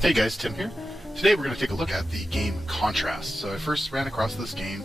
Hey guys, Tim here. Today we're going to take a look at the game Contrast. So I first ran across this game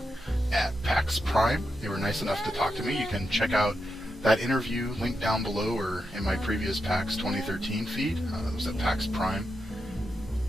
at PAX Prime. They were nice enough to talk to me. You can check out that interview linked down below or in my previous PAX 2013 feed. Uh, it was at PAX Prime.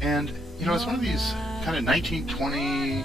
And, you know, it's one of these kind of 1920, um,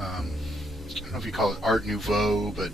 I don't know if you call it Art Nouveau, but,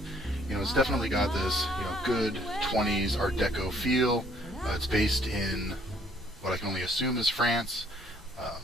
you know, it's definitely got this, you know, good 20s Art Deco feel. Uh, it's based in what I can only assume is France. Um,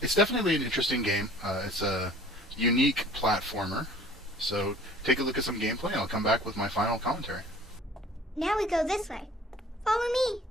it's definitely an interesting game. Uh, it's a unique platformer. So take a look at some gameplay and I'll come back with my final commentary. Now we go this way. Follow me.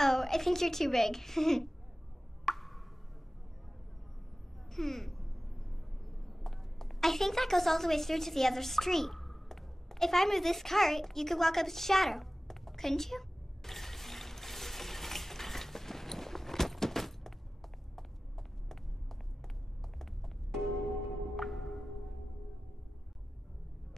Oh, I think you're too big. hmm. I think that goes all the way through to the other street. If I move this cart, you could walk up its shadow. Couldn't you?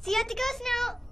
See you at the ghost now.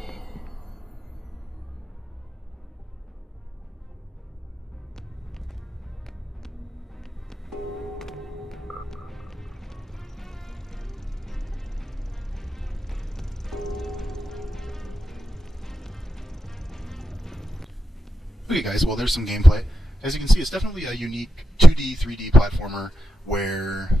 Okay guys, well there's some gameplay. As you can see, it's definitely a unique 2D, 3D platformer where,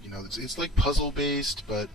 you know, it's, it's like puzzle based, but,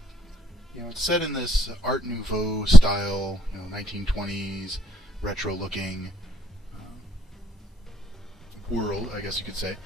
you know, it's set in this Art Nouveau style, you know, 1920s, retro looking um, world, I guess you could say.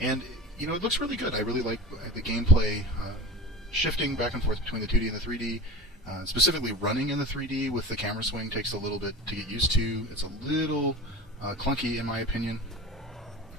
And, you know, it looks really good. I really like the gameplay uh, shifting back and forth between the 2D and the 3D. Uh, specifically running in the 3D with the camera swing takes a little bit to get used to. It's a little uh, clunky in my opinion.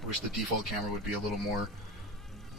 Wish the default camera would be a little more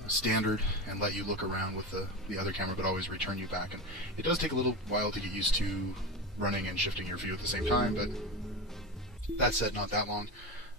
uh, standard and let you look around with the, the other camera but always return you back. And it does take a little while to get used to running and shifting your view at the same time, but that said, not that long.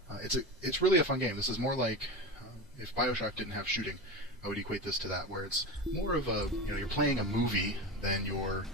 Uh, it's a it's really a fun game. This is more like uh, if Bioshock didn't have shooting, I would equate this to that, where it's more of a you know you're playing a movie than you're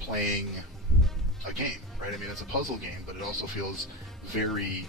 playing a game, right? I mean, it's a puzzle game, but it also feels very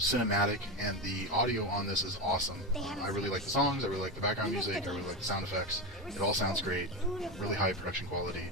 cinematic, and the audio on this is awesome. Um, I really like the songs, I really like the background music, I really like the sound effects. It all sounds great, really high production quality,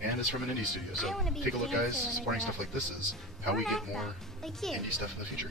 and it's from an indie studio. So take a look, guys. Supporting stuff like this is how we get more indie stuff in the future.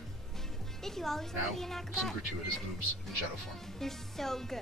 Did you always Now, want to be an acrobat? some gratuitous moves in shadow form. You're so good.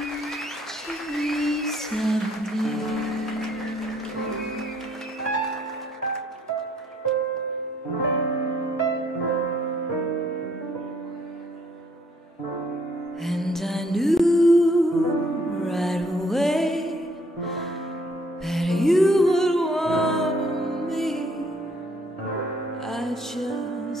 You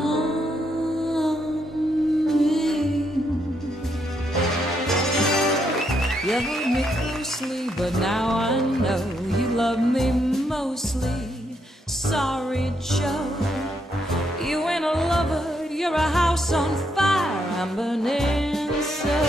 hold me closely, but now I know you love me mostly. Sorry, Joe. You ain't a lover, you're a house on fire. I'm burning so.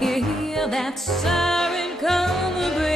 You hear that siren coming,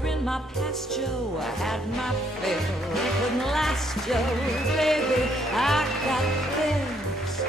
were in my past, Joe. I had my fill. It couldn't last, Joe. Baby, I got things.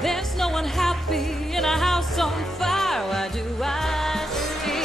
There's no one happy in a house on fire. Why do I see?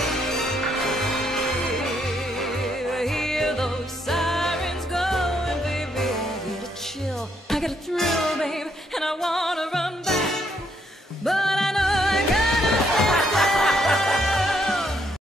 Hear those sirens going, baby. I get a chill. I get a thrill, babe. And I want.